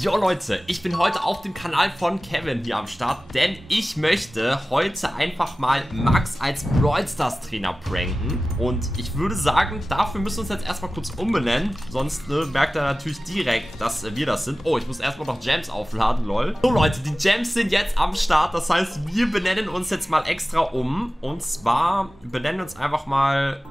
Jo Leute, ich bin heute auf dem Kanal von Kevin hier am Start, denn ich möchte heute einfach mal Max als Brawl Stars Trainer pranken und ich würde sagen, dafür müssen wir uns jetzt erstmal kurz umbenennen, sonst ne, merkt er natürlich direkt, dass wir das sind. Oh, ich muss erstmal noch Gems aufladen, lol. So Leute, die Gems sind jetzt am Start, das heißt, wir benennen uns jetzt mal extra um und zwar benennen wir uns einfach mal,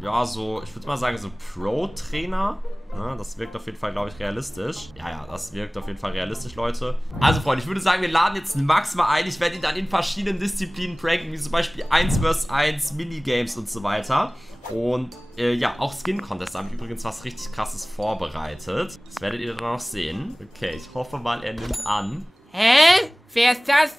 ja so, ich würde mal sagen so Pro-Trainer. Ja, das wirkt auf jeden Fall, glaube ich, realistisch. Ja, ja, das wirkt auf jeden Fall realistisch, Leute. Also, Freunde, ich würde sagen, wir laden jetzt Max mal ein. Ich werde ihn dann in verschiedenen Disziplinen pranken, wie zum Beispiel 1 vs 1, Minigames und so weiter. Und äh, ja, auch Skin Contest haben übrigens was richtig krasses vorbereitet. Das werdet ihr dann noch sehen. Okay, ich hoffe mal, er nimmt an. Hä? Wer ist das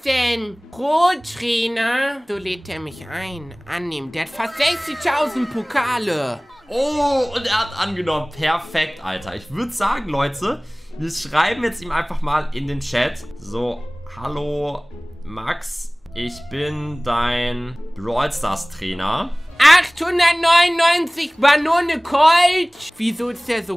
denn? Pro-Trainer? So lädt er mich ein. Annehmen. Der hat fast 60.000 Pokale. Oh, und er hat angenommen. Perfekt, Alter. Ich würde sagen, Leute, wir schreiben jetzt ihm einfach mal in den Chat. So, hallo Max, ich bin dein Brawl Stars Trainer. 899 Banone Colt. Wieso ist der so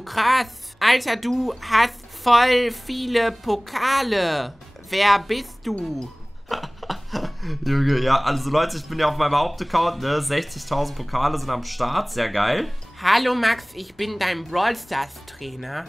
krass? Alter, du hast voll viele Pokale. Wer bist du? Junge, ja, also Leute, ich bin ja auf meinem Hauptaccount, ne? 60.000 Pokale sind am Start, sehr geil. Hallo Max, ich bin dein Brawl Stars Trainer.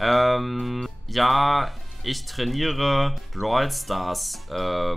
Ähm, ja, ich trainiere Brawl Stars äh,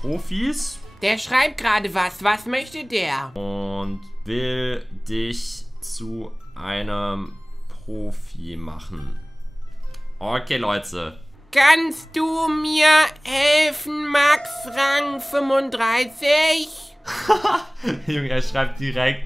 Profis. Der schreibt gerade was. Was möchte der? Und will dich zu einem Profi machen. Okay, Leute. Kannst du mir helfen, Max Rang 35? Junge, er schreibt direkt,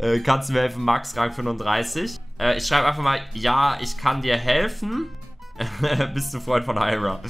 äh, kannst du mir helfen, Max Rang 35? Äh, ich schreibe einfach mal, ja, ich kann dir helfen. Bist du Freund von Hyra.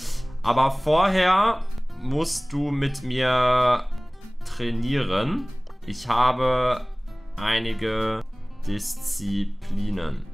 Aber vorher musst du mit mir trainieren. Ich habe einige Disziplinen.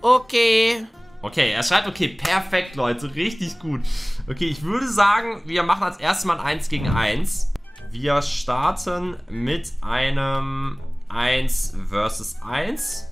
Okay. Okay, er schreibt, okay, perfekt, Leute, richtig gut. Okay, ich würde sagen, wir machen als erstes mal ein 1 gegen 1. Wir starten mit einem 1 versus 1.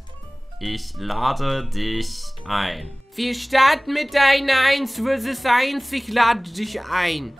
Ich lade dich ein. Wir starten mit einer 1 versus 1. Ich lade dich ein.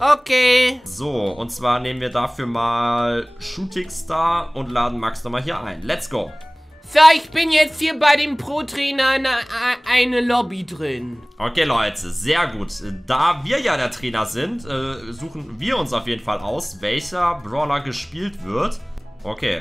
Okay. So, und zwar nehmen wir dafür mal Shooting Star und laden Max nochmal hier ein. Let's go. So, ich bin jetzt hier bei dem Pro-Trainer eine, eine Lobby drin. Okay, Leute, sehr gut. Da wir ja der Trainer sind, äh, suchen wir uns auf jeden Fall aus, welcher Brawler gespielt wird. Okay.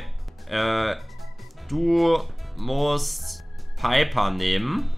Äh, du musst Piper nehmen.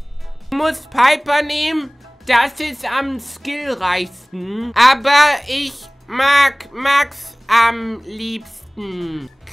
Du musst Piper nehmen? Das ist am skillreichsten. Aber ich mag Max am liebsten.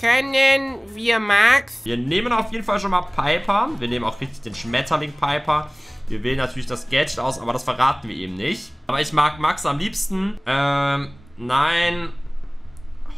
Können wir Max? Wir nehmen auf jeden Fall schon mal Piper. Wir nehmen auch richtig den Schmetterling Piper. Wir wählen natürlich das Gadget aus, aber das verraten wir ihm nicht. Aber ich mag Max am liebsten. Ähm, nein.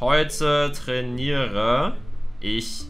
Heute trainiere ich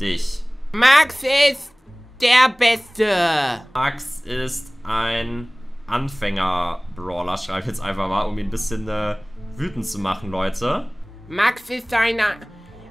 dich. Max ist der Beste. Max ist ein Anfänger-Brawler, schreibe ich jetzt einfach mal, um ihn ein bisschen äh, wütend zu machen, Leute. Max ist ein...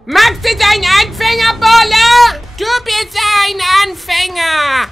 Max ist ein Anfängerballer! Du bist ein Anfänger!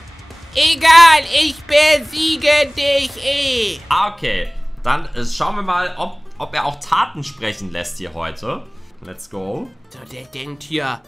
Egal, ich besiege dich eh. Ah, okay. Dann äh, schauen wir mal, ob, ob er auch Taten sprechen lässt hier heute. Let's go. So, der denkt hier...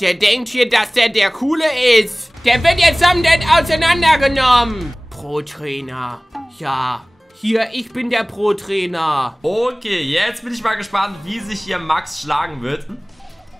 Der denkt hier, dass der der Coole ist. Der wird jetzt komplett auseinandergenommen. Pro-Trainer. Ja. Hier, ich bin der Pro-Trainer. Okay, jetzt bin ich mal gespannt, wie sich hier Max schlagen wird.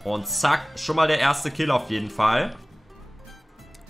Und zack, schon mal der erste Kill auf jeden Fall.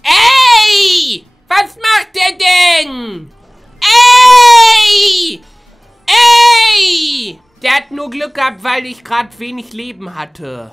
Ey! Was macht der denn? Ey! Ey! Der hat nur Glück gehabt, weil ich gerade wenig Leben hatte.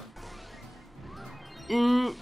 Hm.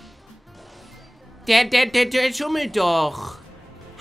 Der, der, der, der schummelt doch.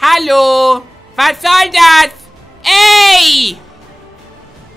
Hallo? Was soll das? Ey!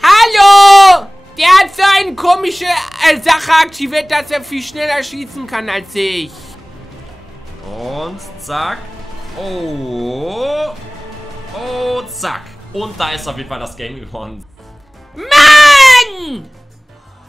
Hallo! Der hat so eine komische äh, Sache aktiviert, dass er viel schneller schießen kann als ich. Und zack. Oh. Oh, zack. Und da ist auf jeden Fall das Game gewonnen. Mann!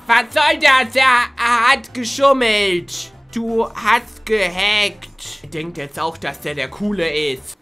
Was soll das? Er, er hat geschummelt. Du hast gehackt. Er denkt jetzt auch, dass der der Coole ist.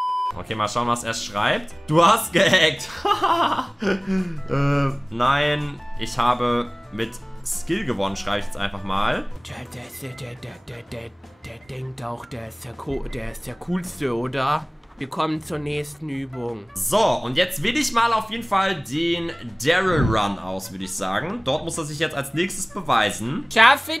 Okay, mal schauen, was er schreibt. Du hast gehackt. äh, nein, ich habe mit Skill gewonnen, schreibe ich jetzt einfach mal. Der, der, der, der, der, der, der denkt auch, der ist der, der ist der coolste, oder? Wir kommen zur nächsten Übung. So, und jetzt will ich mal auf jeden Fall den Daryl Run aus, würde ich sagen. Dort muss er sich jetzt als nächstes beweisen. Schaffe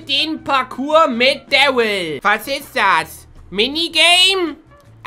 den Parcours mit Daryl. Was ist das? Minigame?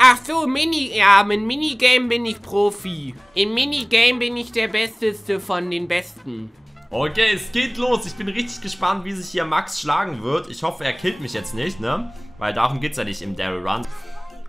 Ach so, Mini... Ja, mit Minigame bin ich Profi. In Minigame bin ich der Besteste von den Besten. Okay, es geht los. Ich bin richtig gespannt, wie sich hier Max schlagen wird. Ich hoffe, er killt mich jetzt nicht, ne? Weil darum geht es ja nicht im Daryl Run.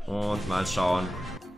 Und mal schauen.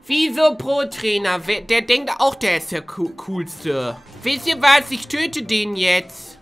Wieso Pro-Trainer? Der denkt auch, der ist der coolste. Wisst ihr was? Ich töte den jetzt.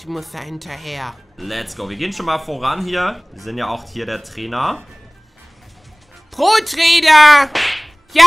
Ich muss da hinterher. Let's go. Wir gehen schon mal voran hier. Wir sind ja auch hier der Trainer. Pro-Trainer! Ja,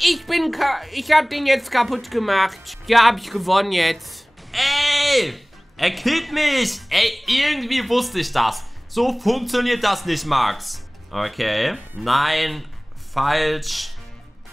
ich bin... Ich habe den jetzt kaputt gemacht. Ja, habe ich gewonnen jetzt. Ey! Er killt mich! Ey, irgendwie wusste ich das. So funktioniert das nicht, Max. Okay. Nein, falsch.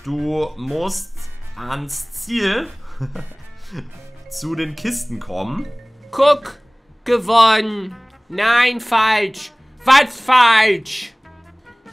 Du musst ans Ziel zu den Kisten kommen. Guck, gewonnen. Nein, falsch. Was falsch?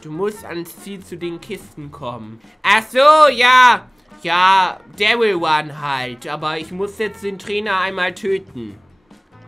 Du musst ans Ziel zu den Kisten kommen. Ach so, ja. Ja, Daryl One halt. Aber ich muss jetzt den Trainer einmal töten.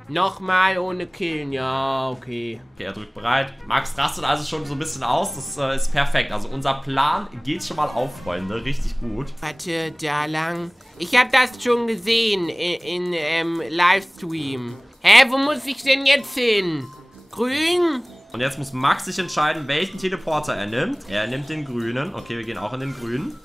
Nochmal ohne Killen, ja, okay. Okay, er drückt bereit. Max rastet also schon so ein bisschen aus. Das äh, ist perfekt. Also unser Plan geht schon mal auf, Freunde. Richtig gut. Warte, da lang. Ich habe das schon gesehen in, in ähm, Livestream. Hä, wo muss ich denn jetzt hin? Grün? Und jetzt muss Max sich entscheiden, welchen Teleporter er nimmt. Er nimmt den grünen. Okay, wir gehen auch in den grünen.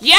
Ja!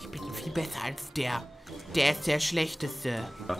Ich bin viel besser als der. Der ist der schlechteste. Ja.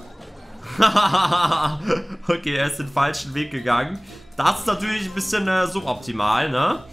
okay, er ist den falschen Weg gegangen. Das ist natürlich ein bisschen äh, suboptimal, ne?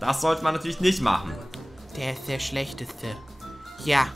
Das sollte man natürlich nicht machen. Der ist der schlechteste. Ja.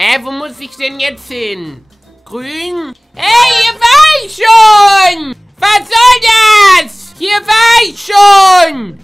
Hä, wo muss ich denn jetzt hin? Grün? Hey, hier war ich schon! Was soll das? Hier war ich schon!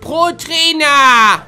Pro Trainer!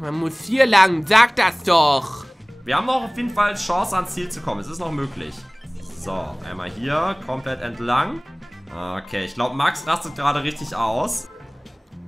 Man muss hier lang, sag das doch. Wir haben auch auf jeden Fall Chance ans Ziel zu kommen. Es ist noch möglich. So, einmal hier, komplett entlang. Okay, ich glaube, Max rastet gerade richtig aus.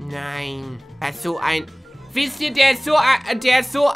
Nein, er ist so ein... Wisst ihr, der ist so, der ist so,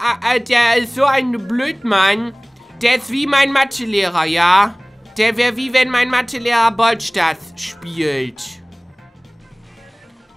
der ist so ein Blödmann. Der ist wie mein Mathelehrer, ja? Der wäre wie wenn mein Mathelehrer Bolstadt spielt.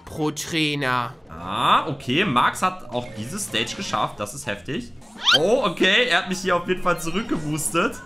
Pro Trainer. Ah, okay. Max hat auch diese Stage geschafft. Das ist heftig. Oh, okay. Er hat mich hier auf jeden Fall zurückgeboostet.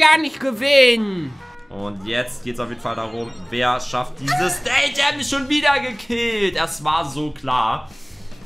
Gar nicht gewinnen. Und jetzt geht es auf jeden Fall darum, wer schafft dieses Stage. Er hat mich schon wieder gekillt. Das war so klar.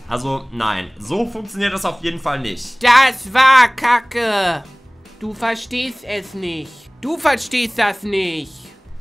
Also, nein. So funktioniert das auf jeden Fall nicht. Das war Kacke. Du verstehst es nicht. Du verstehst das nicht.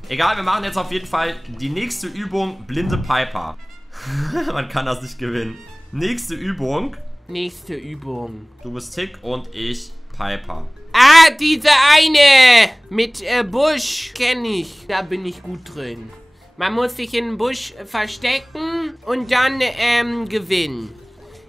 Egal, wir machen jetzt auf jeden Fall die nächste Übung, Blinde Piper. Man kann das nicht gewinnen. Nächste Übung. Nächste Übung. Du bist Tick und ich Piper. Ah, diese eine mit äh, Busch kenne ich. Da bin ich gut drin. Man muss sich in den Busch verstecken und dann ähm, gewinnen.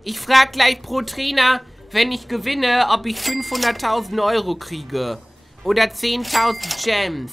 Ich frage gleich pro Trainer, wenn ich gewinne, ob ich 500.000 Euro kriege. Oder 10.000 Gems.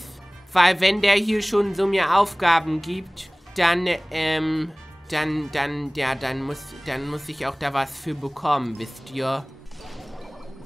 Weil wenn der hier schon so mir Aufgaben gibt, dann, ähm, dann, dann, ja, dann muss, dann muss ich auch da was für bekommen, wisst ihr?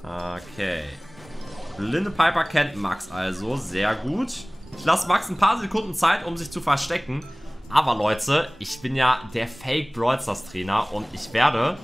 Okay. Blinde Piper kennt Max also, sehr gut. Ich lasse Max ein paar Sekunden Zeit, um sich zu verstecken. Aber Leute, ich bin ja der Fake Brawl Trainer und ich werde,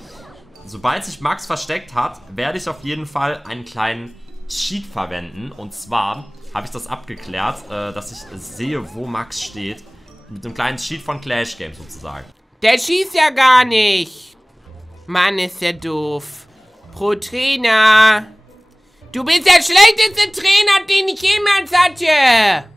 sobald sich Max versteckt hat, werde ich auf jeden Fall einen kleinen Cheat verwenden. Und zwar habe ich das abgeklärt, äh, dass ich sehe, wo Max steht. Mit einem kleinen Cheat von Clash Games sozusagen. Der schießt ja gar nicht. Mann, ist der doof. Pro Trainer. Du bist der schlechteste Trainer, den ich jemals hatte.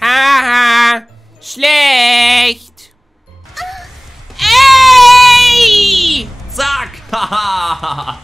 Haha. Schlecht. Ey! Zack.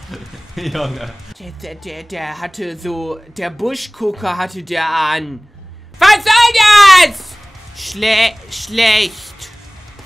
Junge. Der, der, der, der hatte so, der Buschgucker hatte der an. Was soll das? Schle schlecht.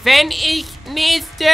Wenn ich nächste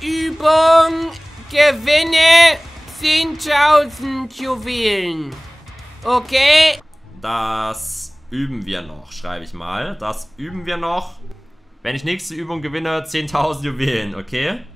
Übung gewinne, 10.000 Juwelen. Okay? Das üben wir noch, schreibe ich mal. Das üben wir noch. Wenn ich nächste Übung gewinne, 10.000 Juwelen, okay?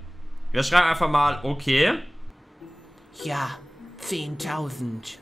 Wir schreiben einfach mal, okay. Ja, 10.000.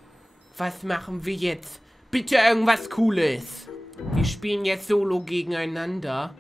Was machen wir jetzt? Bitte irgendwas Cooles. Wir spielen jetzt Solo gegeneinander.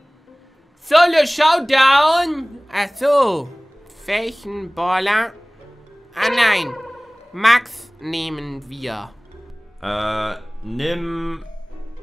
Solo Showdown? Ach so. Ah nein. Max nehmen wir. Äh, nimm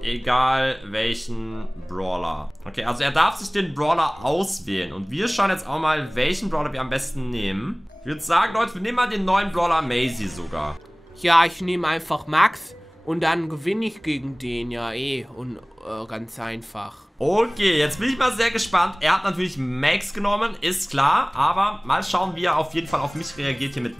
egal welchen Brawler. Okay, also er darf sich den Brawler auswählen. Und wir schauen jetzt auch mal, welchen Brawler wir am besten nehmen. Ich würde sagen, Leute, wir nehmen mal den neuen Brawler Maisie sogar. Ja, ich nehme einfach Max und dann gewinne ich gegen den. Ja, eh. Und äh, ganz einfach. Okay, jetzt bin ich mal sehr gespannt. Er hat natürlich Max genommen, ist klar. Aber mal schauen, wie er auf jeden Fall auf mich reagiert hier mit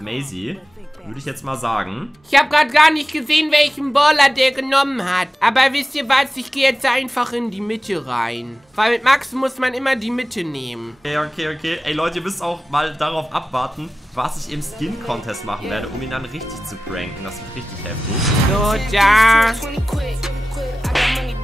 Maisie. Würde ich jetzt mal sagen. Ich habe gerade gar nicht gesehen, welchen Baller der genommen hat. Aber wisst ihr was? Ich gehe jetzt einfach in die Mitte rein. Weil mit Max muss man immer die Mitte nehmen. Okay, okay, okay. Ey, Leute, ihr müsst auch mal darauf abwarten, was ich im Skin-Contest machen werde, um ihn dann richtig zu pranken. Das wird richtig heftig. So, da.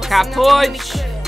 Kaputt.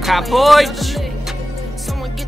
Kaputt.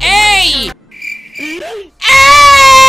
Ey!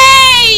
Ey!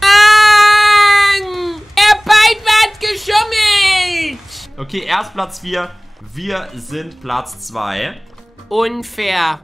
Mann! Er beid hat geschummelt! Okay, erst Platz 4. Wir sind Platz 2. Unfair.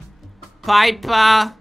Piper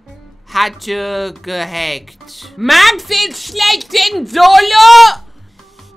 hatte gehackt. Max ist schlecht in Solo?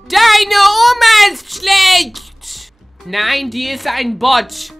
Deine Oma ist schlecht. Nein, die ist ein Bot.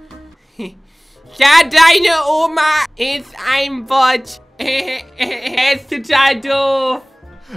Ja, deine Oma ist ein Bot. er ist total doof.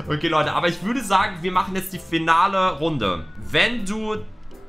Okay, Leute, aber ich würde sagen, wir machen jetzt die finale Runde. Wenn du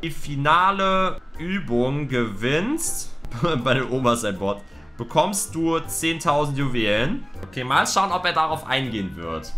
die finale Übung gewinnst, bei den Oma ist ein Bot, bekommst du 10.000 Juwelen. Okay, mal schauen, ob er darauf eingehen wird.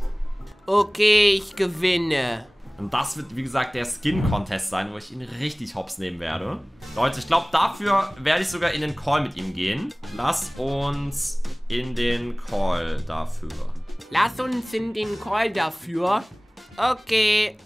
Okay, ich gewinne. Und das wird, wie gesagt, der Skin-Contest sein, wo ich ihn richtig hops nehmen werde. Leute, ich glaube, dafür werde ich sogar in den Call mit ihm gehen. Lass uns in den Call dafür. Lass uns in den Call dafür. Okay.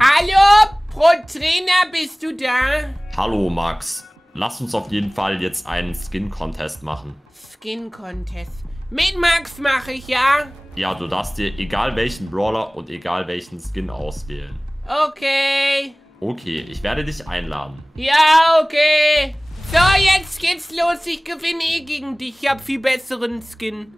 Hallo, Pro-Trainer, bist du da? Hallo, Max. Lass uns auf jeden Fall jetzt einen Skin-Contest machen. Skin-Contest. Mit Max mache ich, ja? Ja, du darfst dir egal welchen Brawler und egal welchen Skin auswählen. Okay. Okay, ich werde dich einladen. Ja, okay. So, jetzt geht's los. Ich gewinne eh gegen dich. Ich habe viel besseren Skin.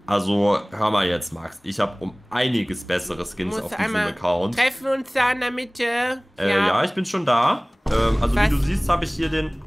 Also, hör mal jetzt, Max. Ich habe um einiges bessere Skins auf diesem Account. treffen uns da in der Mitte. Äh, ja. ich bin schon da. Ähm, also, Was? wie du siehst, habe ich hier den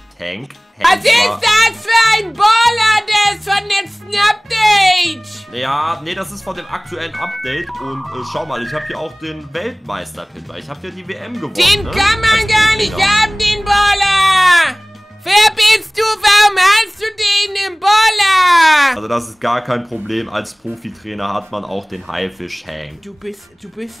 Haifisch-Tank. Was ist das für ein Baller? Der ist von letzten Update. Ja, nee, das ist von dem aktuellen Update. Und äh, schau mal, ich habe hier auch den Weltmeister-Pin, weil ich habe ja die WM gewonnen. Den ne? kann man Als gar nicht haben, den Baller. Wer bist du? Warum hast du den im Baller? Also das ist gar kein Problem. Als Profitrainer hat man auch den Haifisch-Hank. Du bist, du bist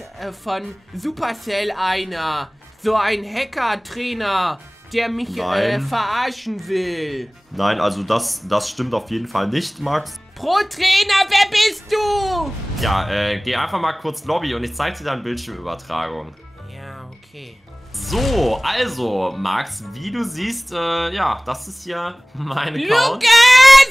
äh, von Supercell einer. So ein Hacker-Trainer, der mich äh, verarschen will. Nein, also das, das stimmt auf jeden Fall nicht, Max. Pro-Trainer, wer bist du? Ja, äh, geh einfach mal kurz Lobby und ich zeig dir dann Bildschirmübertragung. Ja, okay. So, also, Max, wie du siehst, äh, ja, das ist hier mein Account. Lukas,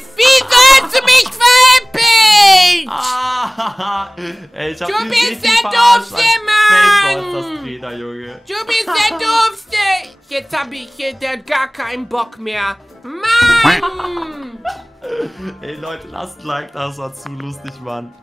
wieso hast du mich veräppelt? Ah, ey, ich hab Du bist der Doofste, Mann! Fake-Monsters-Trainer, Junge. Du bist der Doofste. Jetzt habe ich hier gar keinen Bock mehr. Mann! Ey, Leute, lasst ein Like da, das war zu lustig, Mann.